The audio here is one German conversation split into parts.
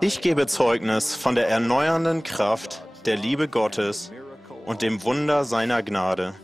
Ich gebe Zeugnis von der erneuernden Kraft der Liebe Gottes und dem Wunder seiner Gnade.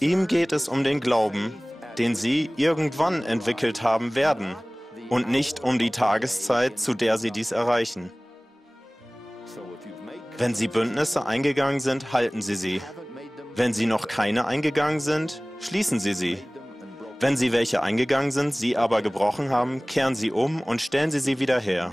Ihm geht es um den Glauben, den Sie irgendwann entwickelt haben werden und nicht um die Tageszeit, zu der Sie dies erreichen. Wenn Sie Bündnisse eingegangen sind, halten Sie sie. Wenn Sie noch keine eingegangen sind, schließen Sie sie. Wenn Sie welche eingegangen sind, sie aber gebrochen haben, kehren Sie um und stellen Sie sie wieder her.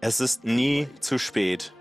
Es ist nie zu spät,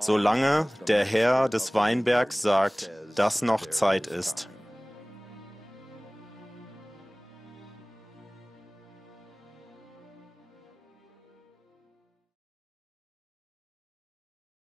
solange der Herr des Weinbergs sagt, dass noch Zeit ist.